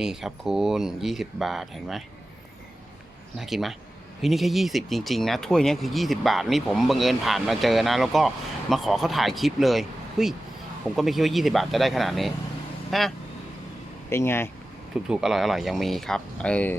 นี่ครับคุณยี่สิบบาทเห็นไหมน่ากินไหมเฮ้ยนี่แค่ยี่สิบจริง ๆ นะถ้วยนี้คือยี่สิบาทนี่ผมบังเอิญผ่านมาเจอนะ แล้วก็มาขอเขาถ่ายคลิปเลยเฮ้ยผมก็ไม่คิดว่ายี่สิบาทจะได้ขนาดนี้ฮะเป็นไงถูกๆอร่อยๆยังมีครับ เออ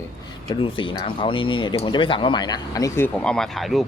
จะดูสีน้ำเขานี่นี่เดี๋ยวผมจะไปสั่งมาใหม่นะ อันนี้คือผมเอามาถ่ายรูป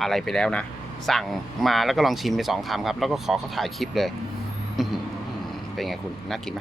อะไรไปแล้วนะ สั่งมาแล้วก็ลองชิมไปสองคำครับ แล้วก็ขอเขาถ่ายคลิปเลยเป็นไงคุณน่ากินไหม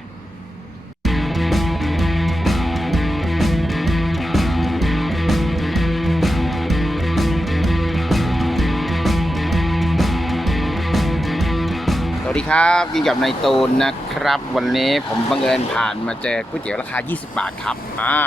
วัสดีครับกินกับนายตูนนะครับ วันนี้ผมบังเอิญผ่านมาเจอก๋วยเตี๋ยวราคา 20 บาทครับอ่า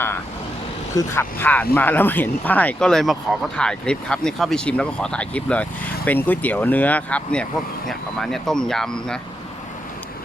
คือขับผ่านมาแล้วมาเห็นป้ายก็เลยมาขอเขาถ่ายคลิปครับนี่เข้าไปชิมแล้วก็ขอถ่ายคลิปเลย เป็นก๋วยเตี๋ยวเนื้อครับเนี่ยพวกเนี่ยประมาณเนี่ยต้มยำนะ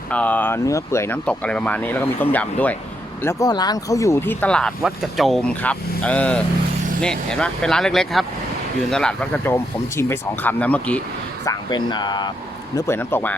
เอ่อเนื้อเปื่อยน้ำตกอะไรประมาณนี้แล้วก็มีต้มยำด้วย แล้วก็ร้านเขาอยู่ที่ตลาดวัดกระโจมครับ เออเนี่ยเห็นไหมเป็นร้านเล็ก ๆ ครับ อยู่ตลาดวัดกระโจม ผมชิมไปสองคำนะเมื่อกี้สั่งเป็นเอ่อเนื้อเปื่อยน้ำตกมา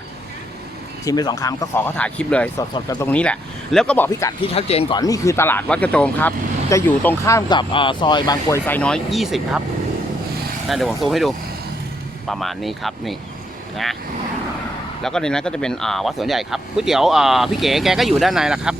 ชิมไปสองคำก็ขอเขาถ่ายคลิปเลยสดๆกันตรงนี้แหละ แล้วก็บอกพิกัดที่ชัดเจนก่อนนี่คือตลาดวัดกระโจมครับ จะอยู่ตรงข้ามกับอซอยบางกรวยไซน้อย 20 ครับนะเดี๋ยวผมซูมให้ดู ประมาณนี้ครับนี่นะแล้วก็ในนั้นก็จะเป็นวัดสวนใหญ่ครับก๋วยเตี๋ยวพี่เก๋แกก็อยู่ด้านในละครับ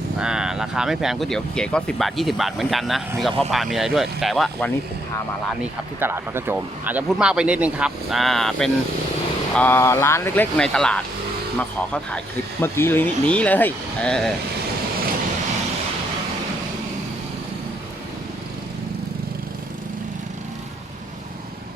ราคาไม่แพงก๋วยเตี๋ยวพี่เก๋ก็ 10 บาท 20 บาทเหมือนกันนะ มีกระเพาะปลา มีอะไรด้วย แต่ว่าวันนี้ผมพามาร้านนี้ครับที่ตลาดวัดกระโจม อาจจะพูดมากไปนิดนึงครับเป็นร้านเล็กๆ ในตลาด มาขอเขาถ่ายคลิปเมื่อกี้เลยนี้เลย เออ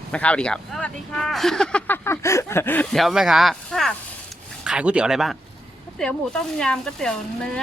แม่ค้าสวัสดีครับ สวัสดีค่ะ เดี๋ยวแม่ค้าค่ะ ขายก๋วยเตี๋ยวอะไรบ้างก๋วยเตี๋ยวหมูต้มยำก๋วยเตี๋ยวเนื้อ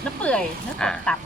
เนื้อเปื่อยเนื้อสดอ่าตับ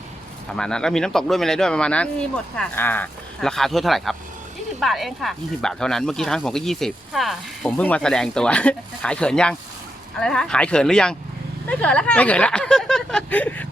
ประมาณนั้น แล้วมีน้ำตกด้วยมีอะไรด้วยประมาณนั้น มีหมดค่ะ อ่า ราคาถ้วยเท่าไหร่ครับ20 บาทเองค่ะ 20 บาทเท่านั้น เมื่อกี้ทั้งผมก็ค่ะ20ผมเพิ่งมาแสดงตัวหายเขินยัง อะไรคะหายเขินหรือยัง ไม่เกิดแล้วค่ะไม่เขินละ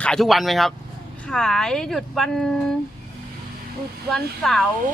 ขายทุกวันไหมครับ ขายหยุดวันหยุดวันเสาร์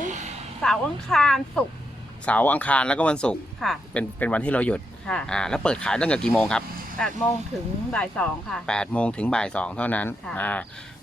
เสาร์อังคารศุกร์เสาร์อังคารแล้วก็วันศุกร์ค่ะ เป็นเป็นวันที่เราหยุดค่ะอ่าแล้วเปิดขายตั้งแต่กี่โมงครับ8โมงถึงบ่ายสองค่ะ8โมงถึงบ่าย2เท่านั้นค่ะ อ่า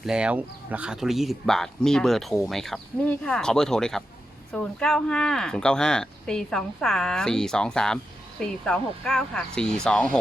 แล้วราคาทุเรศ20บาท มีค่ะเบอร์โทรไหมครับ มีค่ะขอเบอร์โทรด้วยครับ 095 095 423 423 4269ค่ะ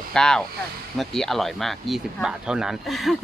4269ค่ะเมื่อกี้อร่อยมาก 20ค่ะบาทเท่านั้น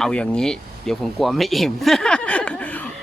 เอาอย่างนี้ เดี๋ยวผมกลัวไม่อิ่ม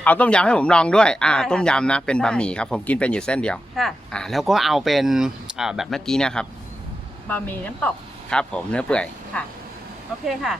เอาต้มยำให้ผมลองด้วย อ่า ได้ค่ะต้มยำนะ เป็นได้ บะหมี่ครับ ผมกินเป็นอยู่เส้นเดียว ค่ะอ่า แล้วก็เอาเป็น อ่า แบบเมื่อกี้เนะครับ บะหมี่น้ำตกครับผมเนื้อเปื่อย ค่ะ โอเคค่ะ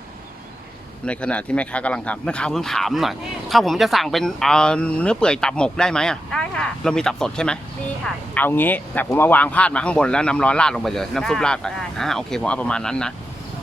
ในขณะที่แม่ค้ากำลังทำแม่ค้าผมถามหน่อยถ้าผมจะสั่งเป็นเอ่อเนื้อเปื่อยตับหมกได้ไหมอะได้ค่ะ เรามีตับสดใช่ไหมมีค่ะ เอางี้แต่ผมเอาวางพาดมาข้างบนแล้วน้ำร้อนราดลงไปเลยน้ำซุปราดไปได้ อ่าโอเคผมเอาประมาณนั้นนะ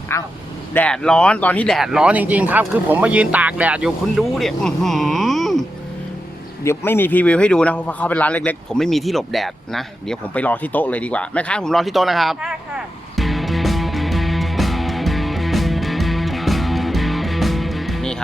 เอาแดดร้อนตอนนี้แดดร้อนจริงๆครับ คือผมมายืนตากแดดอยู่คุณดูเนี่ยอื้อหือเดี๋ยวไม่มีพรีวิวให้ดูนะเพราะว่าเขาเป็นร้านเล็กๆ ผมไม่มีที่หลบแดดนะเดี๋ยวผมไปรอที่โต๊ะเลยดีกว่าแม่ค้าผมรอที่โต๊ะนะครับได้ค่ะ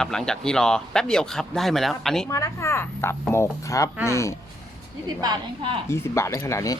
นี่ครับ หลังจากที่รอแป๊บเดียวครับได้มาแล้ว อันนี้มาแล้วค่ะ ตับหมกครับ ค่ะ นี่20บาทเองค่ะ20บาทได้ขนาดนี้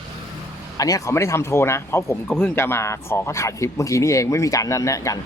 อันเนี้ยเขาไม่ได้ทำโชว์นะ เพราะผมก็เพิ่งจะมาขอเขาถ่ายคลิปเมื่อกี้นี่เองไม่มีการนัดแนะกัน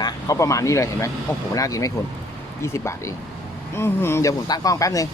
นะเขาประมาณนี้เลยเห็นไหมโอ้โหน่ากินไหมคุณ20บาทเองอือหือเดี๋ยวผมตั้งกล้องแป๊บนึง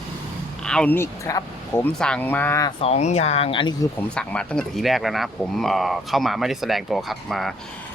เอานี่ครับ ผมสั่งมาสองอย่าง อันนี้คือผมสั่งมาตั้งแต่ทีแรกแล้วนะ ผมเอ่อเข้ามาไม่ได้แสดงตัวครับมาเอ่อ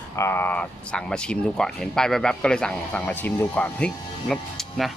สั่งมาชิมดูก่อนเห็นป้ายแวบๆก็เลยสั่งสั่งมาชิมดูก่อนเฮ้ยแล้วนะ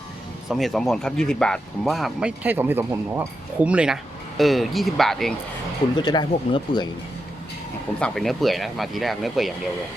สมเหตุสมผลครับ 20 บาท ผมว่าไม่ใช่สมเหตุสมผลผมว่าคุ้มเลยนะเออ 20 บาทเอง คุณก็จะได้พวกเนื้อเปื่อย ผมสั่งเป็นเนื้อเปื่อยนะมาทีแรกเนื้อเปื่อยอย่างเดียวเลย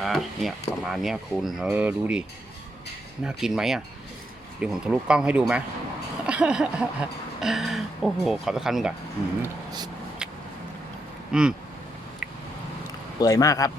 อ่าเนี่ยประมาณเนี้ยคุณเออดูดิน่ากินไหมอะเดี๋ยวผมทะลุกล้องให้ดูไหมโอ้โหขอสักคำหนึงก่อนอืมอืมเปื่อยมากครับ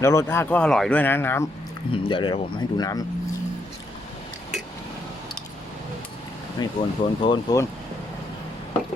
แล้วรสชาติก็อร่อยด้วยนะน้ำเดี๋ยวเดี๋ยวผมให้ดูน้ำนี่โคุณคุณคุณคุณ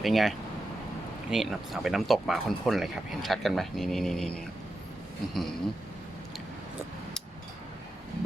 เป็นไง นี่สั่งเป็นน้ำตกมาข้นๆเลยครับ เห็นชัดกันไหมนี่นี่นี่นี่นี่อือหือ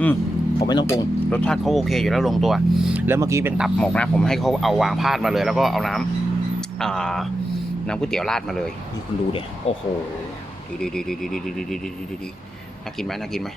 อืมผมไม่ต้องปรุงรสชาติเขาโอเคอยู่แล้วลงตัว แล้วเมื่อกี้เป็นตับหมกนะ ผมให้เขาเอาวางพาดมาเลย แล้วก็เอาน้ำอ่า น้ำก๋วยเตี๋ยวราดมาเลย นี่คุณดูเดี๋ยโอ้โหดีดีดีดีดีดีดีดีดีดีดีดี น่ากินไหมน่ากินไหม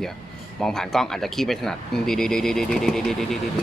เดี๋ยวมองผ่านกล้องอาจจะขี้ไปถนัดอืมดีดีดีดีดีดีดีดีดีดีดีดี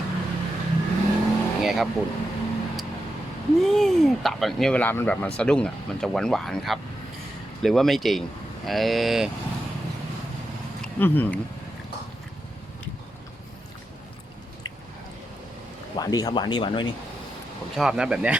ไงครับคุณนี่ตับอันนี้เวลามันแบบมันสะดุ้งอะมันจะหวานหวานๆครับ หรือว่าไม่จริง เออหวานดีครับหวานดีหวานด้วยนี่ ผมชอบนะแบบเนี้ย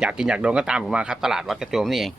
อยากกินอยากโดนก็ตามผมมาครับ ตลาดวัดกระโจมนี่เอง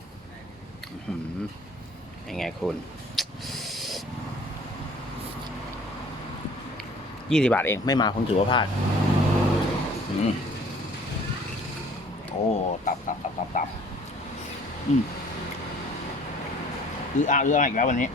อยังไงคุณ ยี่สิบาทเองไม่มาผมถือว่าพลาดโอ้ตับตับตับตับตับอืมอื้ออาอืออาอีกแล้ววันนี้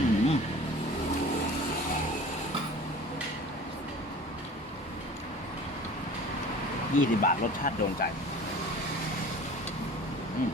อืมยี่สิบาทรสชาติโดนใจ อืม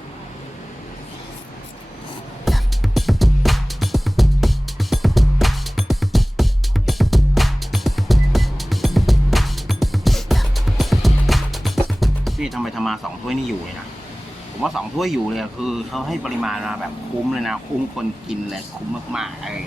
นี่ทำไมทำมาสองถ้วยนี่อยู่เลยนะผมว่าสองถ้วยอยู่เลยอะคือเขาให้ปริมาณมาแบบคุ้มเลยนะคุ้มคนกินเลยคุ้มมากๆเลย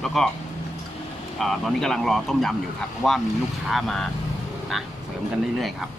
แล้วก็อาตอนนี้กำลังรอต้มยำอยู่ครับ เพราะว่ามีลูกค้ามานะเสริมกันเรื่อยๆครับ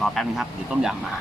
รอแป๊บนึงครับเดี๋ยวต้มยำมา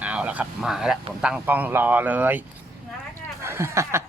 เอาแล้วครับมาแล้วผมตั้งกล้องรอเลยนะค่ะ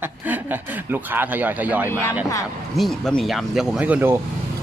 ลูกค้าทยอยทยอยมากันบะหมี่ยำค่ะครับ นี่บะหมี่ยำเดี๋ยวผมให้คุณดู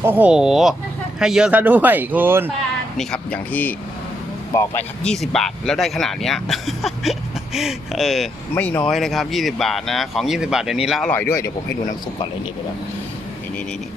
โอ้โห ให้เยอะซะด้วยคุณบาทนี่ครับอย่างที่บอกไปครับ 20 บาทแล้วได้ขนาดเนี้ย เออ ไม่น้อยนะครับ 20 บาทนะ ของ 20 บาทเดี๋ยวนี้แล้วอร่อยด้วย เดี๋ยวผมให้ดูน้ำซุปก่อนเลยนี่แบบนี่นี่นี่นี่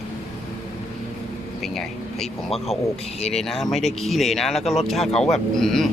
เป็นไง เฮ้ยผมว่าเขาโอเคเลยนะ ไม่ได้ขี้เลยนะ แล้วก็รสชาติเขาแบบ อืม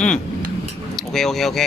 อืมโอเค โอเค โอเค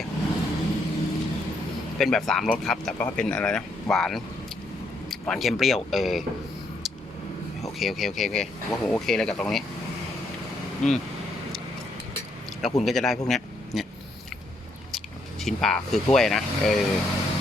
เป็นแบบสามรสครับ แต่ก็เป็นอะไรนะ หวาน หวานเค็มเปรี้ยว เออ โอเค โอเค โอเค โอเค ว่าผมโอเคเลยกับตรงนี้ อืม แล้วคุณก็จะได้พวกเนี้ย เนี่ย ชิ้นปลาคือกล้วยนะ เออ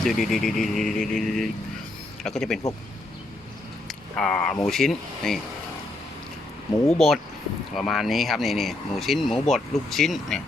ดูดูดูดูดูดูดูดูดูแล้วก็จะเป็นพวก อ่า หมูชิ้น นี่ หมูบด ประมาณนี้ครับ นี่นี่หมูชิ้น หมูบด ลูกชิ้น เนี่ย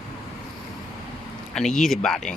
อันนี้ยี่สิบาทเอง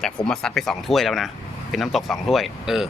แต่ผมมาซัดไปสองถ้วยแล้วนะ เป็นน้ำตกสองถ้วย เออ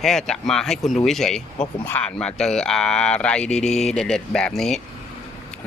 แค่จะมาให้คุณดูเฉยว่าผมผ่านมาเจออะไรดีๆ เด็ด ๆ แบบนี้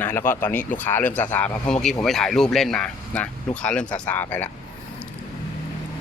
นะแล้วก็ตอนนี้ลูกค้าเริ่มซาซาเพราะเมื่อกี้ผมไปถ่ายรูปเล่นมานะลูกค้าเริ่มซาซาไปละ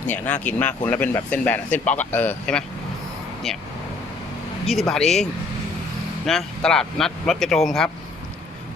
เนี่ยน่ากินมากคุณแล้วเป็นแบบเส้นแบนเส้นป๊อกอะเออใช่ไหมเนี่ยยี่สิบาทเองนะตลาดนัดรถกระโจมครับ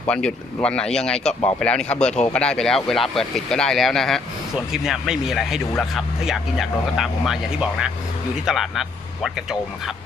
วันหยุดวันไหนยังไงก็บอกไปแล้วนี่ครับเบอร์โทรก็ได้ไปแล้ว เวลาเปิดปิดก็ได้แล้วนะฮะส่วนคลิปเนี่ยไม่มีอะไรให้ดูแล้วครับ ถ้าอยากกินอยากโดนก็ตามผมมาอย่างที่บอกนะ อยู่ที่ตลาดนัด วัดกระโจมครับ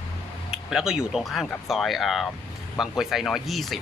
แล้วก็อยู่ตรงข้ามกับซอยอบางกวยไซน้อย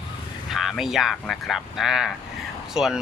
20 หาไม่ยากนะครับอ่าส่วน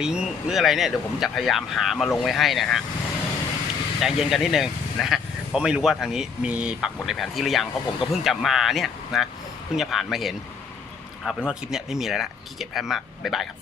ลิงก์หรืออะไรเนี่ยเดี๋ยวผมจะพยายามหามาลงไว้ให้นะฮะใจเย็นกันนิดนึงนะเพราะไม่รู้ว่าทางนี้มีปักหมุดในแผนที่หรือยังเพราะผมก็เพิ่งจะมาเนี่ยนะเพิ่งจะผ่านมาเห็นเอาเป็นว่าคลิปเนี้ยไม่มีอะไรละขี้เกียจแพร่มมากบ๊ายบายครับ